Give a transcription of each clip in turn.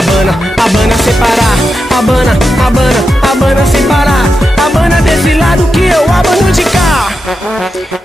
abana, abana sem parar, abana, abana, abana sem parar, abana desse lado que eu abano de cá.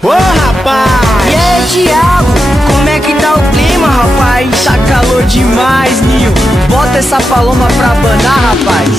Ô rapaz! E aí, Thiago, como é que tá o clima, rapaz? Tá calor demais, Ninho. Bota essa paloma pra abanar, rapaz.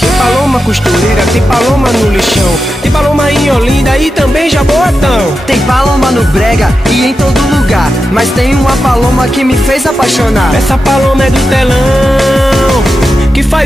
Tem paloma costureira, tem paloma no lixão, tem paloma em Olinda e também Jaboatão. Tem paloma no brega e em todo lugar, mas tem uma paloma que me fez apaixonar. Essa paloma é do telão,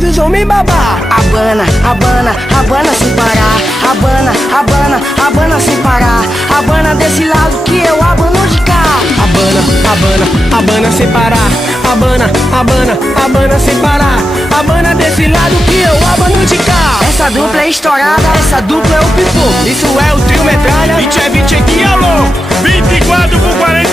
faz os homens babar. Abana, abana, abana sem parar. Abana, abana, abana sem parar. Abana desse lado que eu abano de cá. Abana, abana, abana sem parar. Abana, abana, abana sem parar. Abana desse lado que eu abano de cá. Essa dupla é estourada, essa dupla é o pipoco. Isso é o trio metralha. 20 é 20 aqui, alô. 24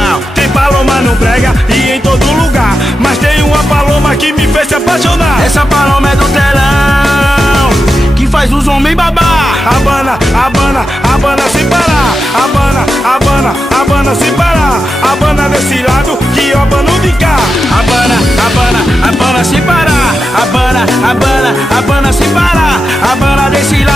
Não, tem paloma no brega e em todo lugar. Mas tem uma paloma que me fez se apaixonar. Essa paloma é do telão Que faz os homens babar. Abana, abana, abana sem parar. Abana, abana, abana sem parar. Abana desse lado que eu abano de cá. Abana, abana, abana sem parar. Abana, abana, abana sem parar.